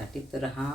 सणांसाठी तर हा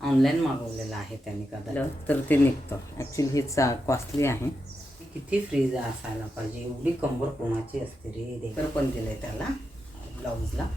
ऑनलाईन मागवलेला आहे त्यांनी कदाचित. तर ते निघतं. ॲक्च्युली हे चा कॉस्टली आहे. किती फ्रीज असायला पाहिजे? एवढी कंबर कोणाची असते रे? दे तर पण दिलं आहे त्याला ब्लाऊजला.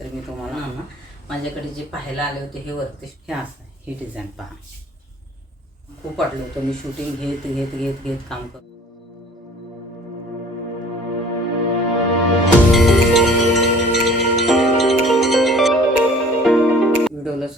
तर मी तुम्हाला ना माझ्याकडे जे पाहायला आले होते हे वरती हे असं ही डिझाईन पहा. खूप वाटलं होतं मी शूटिंग घेत घेत घेत घेत काम करतो.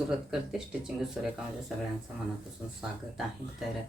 सुरत सुरुवात करते स्टिचिंग सूर्यकामध्ये सगळ्यांचं मनापासून स्वागत आहे. तर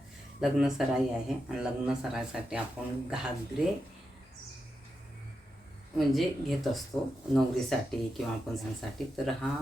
लग्न सराई आहे आणि लग्न सराईसाठी आपण घागरे म्हणजे घेत असतो. नवरीसाठी किंवा आपण तर हा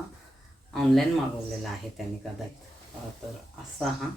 ऑनलाईन मागवलेला आहे त्यांनी कदाचित. तर असा हा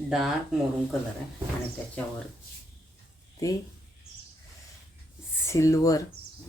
डार्क मोरून कलर आहे. आणि त्याच्यावर ते सिल्वर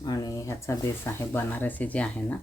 आणि ह्याचा बेस आहे. बनारसी जे आहे ना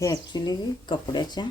हे ॲक्च्युली कपड्याच्या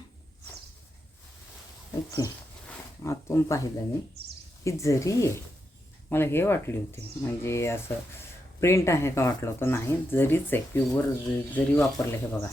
ओके. आतून पाहिलं मी ही जरी आहे मला हे वाटली होती. म्हणजे असं प्रिंट आहे का वाटलं होतं? नाही जरीच आहे. प्युअर जरी वापरलं हे बघा.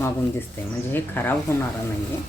मागून दिसतंय. म्हणजे हे खराब होणारं नाही आहे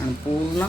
आणि पूर्ण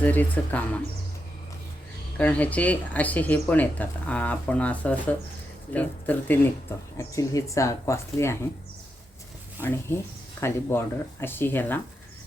जरीचं काम आहे. कारण ह्याचे असे हे पण येतात. आपण असं असं तर ते निघतं. ॲक्च्युली हे चा कॉस्टली आहे. आणि हे खाली बॉर्डर अशी ह्याला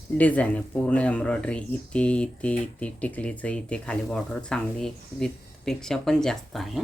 डिझाईन आहे. पूर्ण एम्ब्रॉयडरी इथे इथे इथे टिकलीचं इथे खाली बॉर्डर चांगली विथपेक्षा पण जास्त आहे.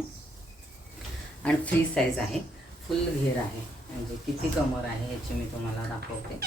आणि फ्री साईज आहे. फुल घेर आहे. म्हणजे किती कमर आहे याची मी तुम्हाला दाखवते.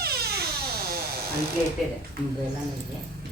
आणि प्लेटेड आहे. अंब्रेला नाही आहे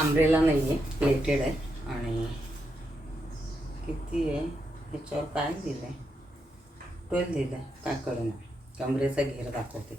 आंब्रेला नाही आहे. प्लेटेड आहे आणि किती आहे? ह्याच्यावर काय दिलं आहे ट्वेल्व दिलं. आहे काय कळलं कमरेचा घेर दाखवते.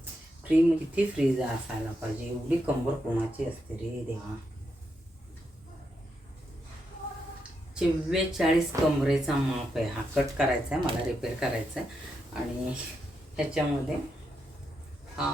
फ्री किती फ्रीज असायला पाहिजे? एवढी कंबर कोणाची असते रे देवा? चव्वेचाळीस कमरेचा माप आहे. हा कट करायचा आहे मला रिपेअर करायचा आहे आणि ह्याच्यामध्ये हा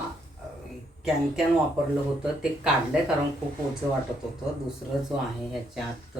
कॅन कॅन वापरलं होतं. ते काढलं कारण खूप ओझं वाटत होतं. दुसरं जो आहे ह्याच्यात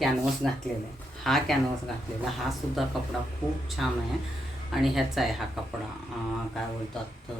कॅनव्हस घातलेला आहे. हा कॅनव्हस घातलेला. हा सुद्धा कपडा खूप छान आहे. आणि ह्याचा आहे हा कपडा. काय बोलतात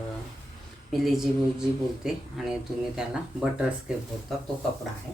मी लेजी बुजी बोलते आणि तुम्ही त्याला बटरस्केप बोलतात बोलता तो कपडा आहे.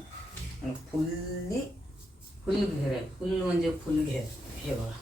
आणि फुल्ली फुल घेर आहे. फुल म्हणजे फुल घेर. हे बघा.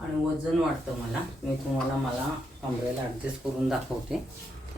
आणि वजन वाटतं मला. मी तुम्हाला मला कमरेला ॲडजस्ट करून दाखवते.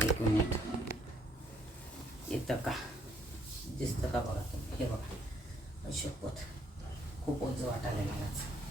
एक मिनिट येतं का? दिसतं का बघा तुम्ही? हे बघा. शपथ खूप ओझं वाटायला मलाच.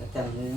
आता त्यामुळे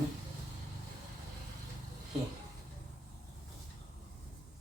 हे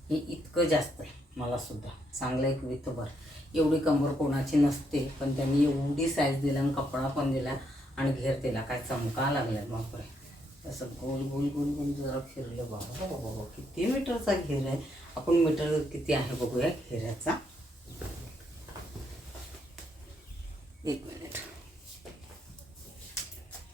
हे इतकं जास्त आहे मला सुद्धा. चांगलं एक विथ विथभर एवढी कंबर कोणाची नसते पण त्यांनी एवढी साईज दिला आणि कपडा पण दिला आणि घेर दिला. काय चमका लागलाय बापरे. असं गोल गोल गोल गोल जरा फिरलं बाबा बाबा बाबा किती मीटरचा घेर आहे. आपण मीटर किती आहे बघूया घेऱ्याचा. एक मिनिट.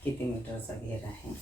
किती मीटरचा घेर आहे?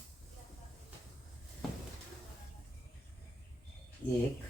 एक.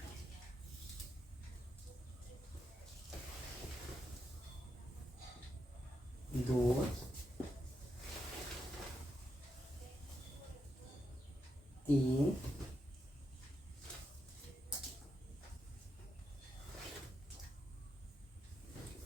दोन. तीन.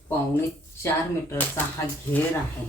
पावणे चार मीटरचा हा घेर आहे.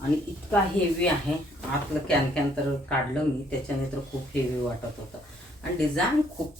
आणि इतका हेवी आहे. आतलं कॅन कॅन तर काढलं मी त्याच्याने तर खूप हेवी वाटत होतं. आणि डिझाईन खूप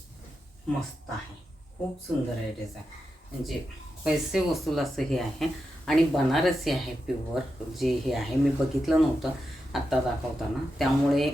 मस्त आहे. खूप सुंदर आहे डिझाईन म्हणजे पैसे वसूल असं हे आहे. आणि बनारसी आहे प्युअर जे हे आहे मी बघितलं नव्हतं. आत्ता दाखवताना. त्यामुळे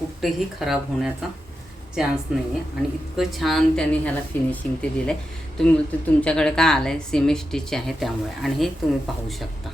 कुठेही खराब होण्याचा चान्स नाही आहे आणि इतकं छान त्यांनी ह्याला फिनिशिंग ते दिलं आहे तुम्ही तुमच्याकडे काय आलं आहे सिमेस्टीचे आहे त्यामुळे. आणि हे तुम्ही पाहू शकता.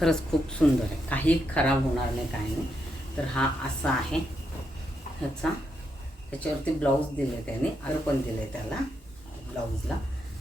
खरंच खूप सुंदर आहे. काही खराब होणार नाही काही नाही. तर हा असा आहे. ह्याचा. त्याच्यावरती ब्लाऊज दिले त्याने. आलं पण दिलं आहे त्याला ब्लाऊजला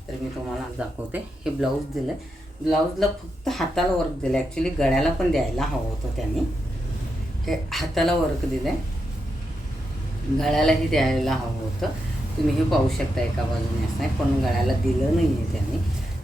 तर मी तुम्हाला दाखवते. हे ब्लाऊज दिलं आहे ब्लाऊजला फक्त हाताला वर्क दिलं ॲक्च्युली गळ्याला पण द्यायला हवं होतं त्याने. हे हाताला वर्क दिलं आहे गळ्यालाही द्यायला हवं होतं. तुम्ही हे पाहू शकता एका बाजूने असं आहे. पण गळ्याला दिलं नाही आहे त्यांनी.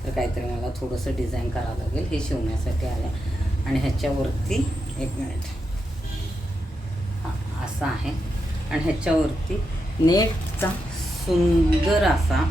तर काहीतरी मला थोडंसं डिझाईन करावं लागेल. हे शिवण्यासाठी आलं. आणि ह्याच्यावरती एक मिनिट असं आहे. आणि ह्याच्यावरती नेटचा सुंदर असा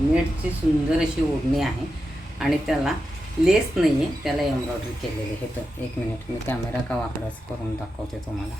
नेटची सुंदर अशी ओढणी आहे. आणि त्याला लेस नाही आहे त्याला एम्ब्रॉयडरी केलेली आहे तर एक मिनिट मी कॅमेरा का वापरच करून दाखवते तुम्हाला.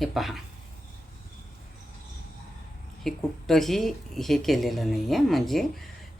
हे पहा. हे कुठंही हे केलेलं नाही आहे म्हणजे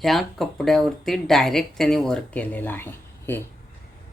ह्या कपड्यावरती डायरेक्ट त्यांनी वर्क केलेलं आहे. हे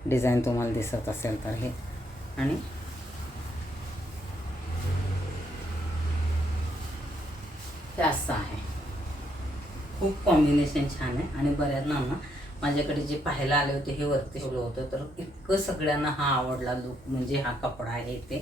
डिझाईन तुम्हाला दिसत असेल तर हे. आणि हे असं आहे. खूप कॉम्बिनेशन छान आहे. आणि बऱ्याच ना माझ्याकडे जे पाहायला आले होते हे वरती ठेवलं होतं. तर इतकं सगळ्यांना हा आवडला लुक म्हणजे हा कपडा आहे ते.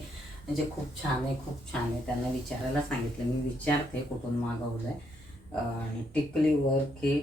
म्हणजे खूप छान आहे खूप छान आहे. त्यांना विचारायला सांगितलं. मी विचारते कुठून मागवलं आहे आणि टिकली वर्क हे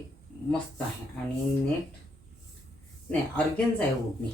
मस्त आहे. आणि नेट नाही ऑर्गेन्स आहे ओढणी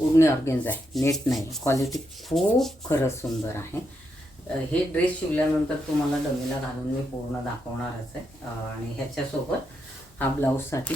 ओढणी ऑर्गेन्स आहे नेट नाही. क्वालिटी खूप खरंच सुंदर आहे. हे ड्रेस शिवल्यानंतर तुम्हाला डमीला घालून मी पूर्ण दाखवणारच आहे. आणि ह्याच्यासोबत हा ब्लाऊजसाठी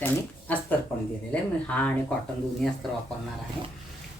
त्यांनी अस्तर पण दिलेलं आहे. मी हा आणि कॉटन दोन्ही अस्तर वापरणार आहे.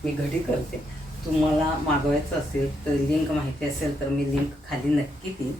मी घडी करते. तुम्हाला मागवायचं असेल तर लिंक माहिती असेल तर मी लिंक खाली नक्की देईन.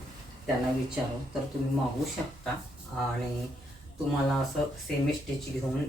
त्यांना विचारू तर तुम्ही मागू शकता. आणि तुम्हाला असं सेमी स्टिच घेऊन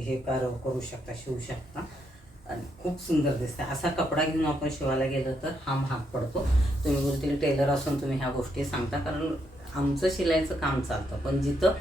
हे कार करू शकता शिवू शकता. आणि खूप सुंदर दिसतं असा कपडा घेऊन आपण शिवायला गेलं तर हा महाग पडतो. तुम्ही बोलतील टेलर असून तुम्ही ह्या गोष्टी सांगता कारण आमचं शिलाईचं काम चालतं. पण जिथं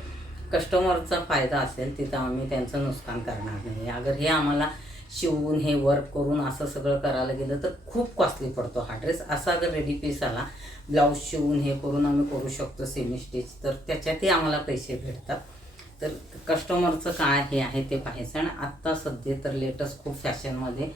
कस्टमरचा फायदा असेल तिथं आम्ही त्यांचं नुकसान करणार नाही. अगर हे आम्हाला शिवून हे वर्क करून असं सगळं करायला गेलं तर खूप कॉस्टली पडतो हा ड्रेस असा जर रेडी पीस आला ब्लाऊज शिवून हे करून आम्ही करू शकतो सेमी स्टिच तर त्याच्यातही आम्हाला पैसे भेटतात. तर कस्टमरचं काय हे आहे ते पाहायचं. आणि आत्ता सध्या तर लेटेस्ट खूप फॅशनमध्ये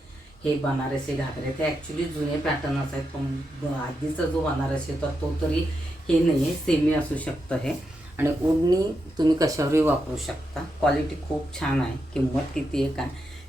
हे बनारसी घागरे ते ॲक्च्युली जुने पॅटर्नच आहेत पण आधीचा जो बनारसी होता तो तरी हे नाही आहे सेमी असू शकतं हे. आणि ओढणी तुम्ही कशावरही वापरू शकता. क्वालिटी खूप छान आहे. किंमत किती आहे काय?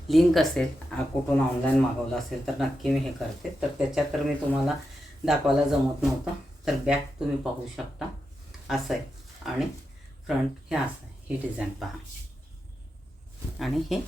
लिंक असेल कुठून ऑनलाईन मागवलं असेल तर नक्की मी हे करते. तर त्याच्यात तर मी तुम्हाला दाखवायला जमत नव्हतं. तर बॅक तुम्ही पाहू शकता. असं आहे. आणि फ्रंट हे असं आहे. ही डिझाईन पहा. आणि हे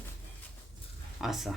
असं.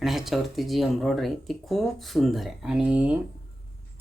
आणि ह्याच्यावरती जी एम्ब्रॉयडरी आहे ती खूप सुंदर आहे. आणि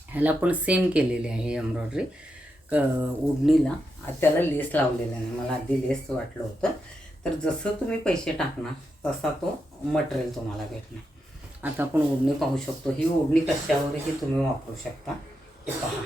ह्याला पण सेम केलेली आहे एम्ब्रॉयडरी क ओढणीला त्याला लेस लावलेला नाही मला आधी लेस वाटलं होतं. तर जसं तुम्ही पैसे टाकणार तसा तो मटेरियल तुम्हाला भेटणार. आता आपण ओढणी पाहू शकतो. ही ओढणी कशावरही तुम्ही वापरू शकता. हे पहा.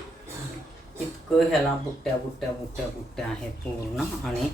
इतकं ह्याला बुट्ट्या बुट्ट्या बुट्ट्या बुट्ट्या आहेत पूर्ण आणि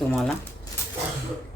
तुम्हाला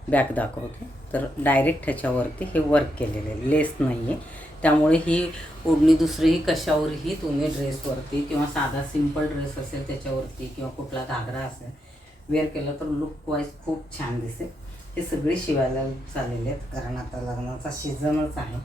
बॅग दाखवते. तर डायरेक्ट ह्याच्यावरती हे वर्क केलेले लेस नाही आहे त्यामुळे ही ओढणी दुसरीही कशावरही तुम्ही ड्रेसवरती किंवा साधा सिंपल ड्रेस असेल त्याच्यावरती किंवा कुठला घागरा असेल वेअर केलं तर लुक वाईज खूप छान दिसेल. हे सगळे शिवायला चाललेले आहेत कारण आता लग्नाचा सीझनच आहे.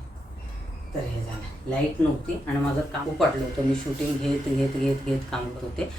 तर हे झालं. लाइट नव्हती आणि माझं काम पाटलं होतं. मी शूटिंग घेत घेत घेत घेत काम करत होते.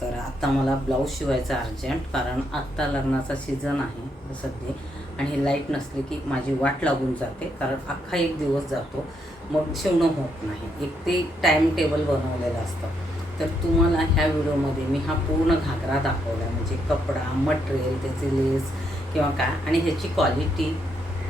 तर आत्ता मला ब्लाऊज शिवायचा अर्जंट कारण आत्ता लग्नाचा सीझन आहे सध्या. आणि हे लाइट नसले की माझी वाट लागून जाते कारण अख्खा एक दिवस जातो. मग शिवणं होत नाही. एक ते टाईम टेबल बनवलेलं असतं. तर तुम्हाला ह्या व्हिडिओमध्ये मी हा पूर्ण घागरा दाखवला म्हणजे कपडा मटेरियल त्याचे लेस किंवा काय. आणि ह्याची क्वालिटी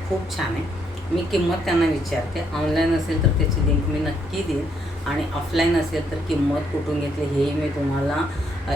खूप छान आहे. मी किंमत त्यांना विचारते. ऑनलाईन असेल तर त्याची लिंक मी नक्की देईन. आणि ऑफलाईन असेल तर किंमत कुठून घेतली हे मी तुम्हाला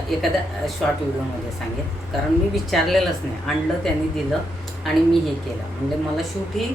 एखाद्या शॉर्ट व्हिडिओमध्ये सांगेन. कारण मी विचारलेलंच नाही. आणलं त्यांनी दिलं आणि मी हे केलं. म्हणजे मला शूटही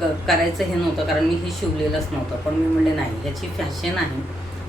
क करायचं हे नव्हतं. कारण मी हे शिवलेलंच नव्हतं. पण मी म्हणले नाही ह्याची फॅशन आहे.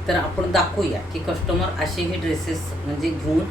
तर आपण दाखवूया की कस्टमर असे हे ड्रेसेस म्हणजे घेऊन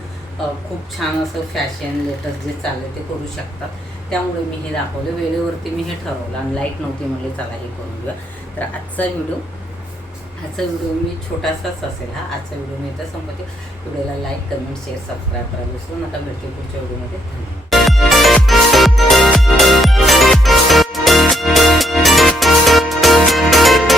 खूप छान असं फॅशन लेटेस्ट जे चाललं ते करू शकतात. त्यामुळे मी हे दाखवलं. वेळेवरती मी हे ठरवलं आणि लाइट नव्हती म्हणले चला हे करून घेऊया. तर आजचा व्हिडिओ आजचा व्हिडिओ मी छोटासाच असेल हा. आजचा व्हिडिओ मी इथं संपत्ती व्हिडिओला लाईक कमेंट शेअर सबस्क्राईब करायला विसरू नका. भेटते पुढच्या व्हिडिओमध्ये धन्यवाद.